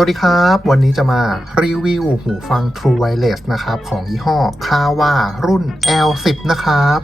วัสดีครับ วันนี้จะมารีวิวหูฟัง True Wireless นะครับ ของยี่ห้อคาว่ารุ่น L10 นะครับ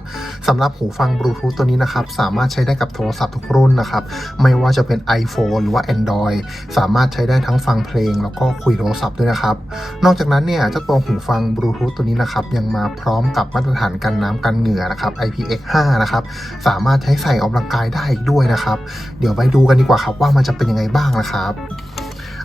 สำหรับหูฟังบลูทูธตัวนี้นะครับ สามารถใช้ได้กับโทรศัพท์ทุกรุ่นนะครับ ไม่ว่าจะเป็น iPhone หรือว่า Android สามารถใช้ได้ทั้งฟังเพลง แล้วก็คุยโทรศัพท์ด้วยนะครับ นอกจากนั้นเนี่ยเจ้าตัวหูฟังบลูทูธตัวนี้นะครับ ยังมาพร้อมกับมาตรฐานกันน้ำกันเหงื่อนะครับ IPX5 นะครับสามารถใช้ใส่ออกกำลังกายได้อีกด้วยนะครับ เดี๋ยวไปดูกันดีกว่าครับว่ามันจะเป็นยังไงบ้างนะครับ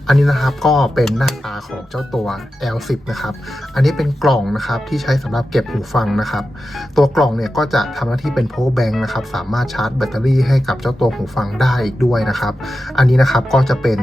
อันนี้นะครับก็เป็นหน้าตาของเจ้าตัว L10 นะครับ อันนี้เป็นกล่องนะครับที่ใช้สำหรับเก็บหูฟังนะครับ ตัวกล่องเนี่ยก็จะทำหน้าที่เป็น power bank นะครับ สามารถชาร์จแบตเตอรี่ให้กับเจ้าตัวหูฟังได้อีกด้วยนะครับ อันนี้นะครับก็จะเป็น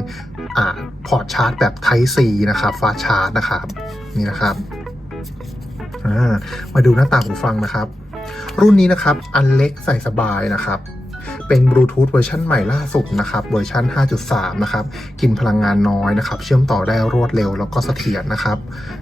อ่าพอร์ตชาร์จแบบ Type C นะครับฟาชาร์จนะครับ นี่นะครับมาดูหน้าตาหูฟังนะครับ รุ่นนี้นะครับอันเล็กใส่สบายนะครับ เป็นบลูทูธเวอร์ชันใหม่ล่าสุดนะครับเวอร์ชัน5.3 นะครับ กินพลังงานน้อยนะครับ เชื่อมต่อได้รวดเร็วแล้วก็เสถียรนะครับ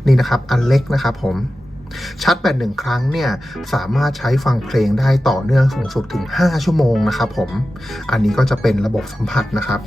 นี่นะครับอันเล็กนะครับผมชาร์จแบตหนึ่งครั้งเนี่ยสามารถใช้ฟังเพลงได้ต่อเนื่องสูงสุดถึง 5 ชั่วโมงนะครับผม อันนี้ก็จะเป็นระบบสัมผัสนะครับ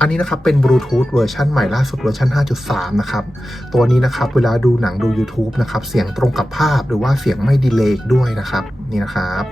อันนี้นะครับเป็นบลูทูธเวอร์ชันใหม่ล่าสุดเวอร์ชัน5.3 นะครับ ตัวนี้นะครับเวลาดูหนังดู YouTube นะครับ เสียงตรงกับภาพหรือว่าเสียงไม่ดีเลย์ด้วยนะครับ นี่นะครับ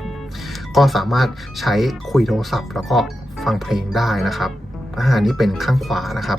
ก็สามารถใช้คุยโทรศัพท์ แล้วก็ฟังเพลงได้นะครับอ่านี่เป็นข้างขวานะครับ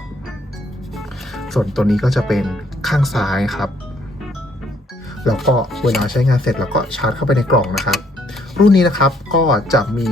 ส่วนตัวนี้ก็จะเป็นข้างซ้ายครับ แล้วก็เวลาใช้งานเสร็จแล้วก็ชาร์จเข้าไปในกล่องนะครับ รุ่นนี้นะครับก็จะมี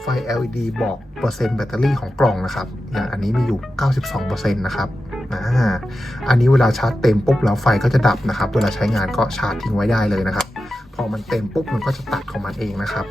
ไฟ LED บอกเปอร์เซ็นต์แบตเตอรี่ของกล่องนะครับอย่างอันนี้มีอยู่ 92%นะครับอ่าอันนี้เวลาชาร์จเต็มปุ๊บแล้วไฟก็จะดับนะครับ เวลาใช้งานก็ชาร์จทิ้งไว้ได้เลยนะครับ พอมันเต็มปุ๊บมันก็จะตัดของมันเองนะครับ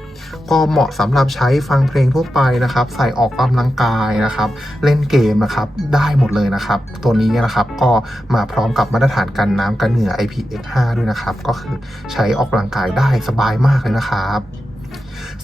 ก็เหมาะสำหรับใช้ฟังเพลงทั่วไปนะครับ ใส่ออกกำลังกายนะครับ เล่นเกมนะครับ ได้หมดเลยนะครับ ตัวนี้นะครับก็มาพร้อมกับมาตรฐานกันน้ำกันเหงื่อ IPX5 ด้วยนะครับ ก็คือใช้ออกกำลังกายได้สบายมากเลยนะครับ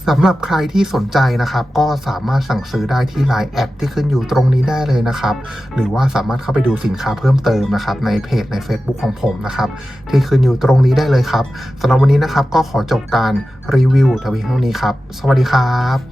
สำหรับใครที่สนใจนะครับ ก็สามารถสั่งซื้อได้ที่ Line แอดที่ขึ้นอยู่ตรงนี้ได้เลยนะครับ หรือว่าสามารถเข้าไปดูสินค้าเพิ่มเติมนะครับ ในเพจใน Facebook ของผมนะครับ ที่ขึ้นอยู่ตรงนี้ได้เลยครับสำหรับวันนี้นะครับก็ขอจบการรีวิวแต่เพียงเท่านี้ครับ สวัสดีครับ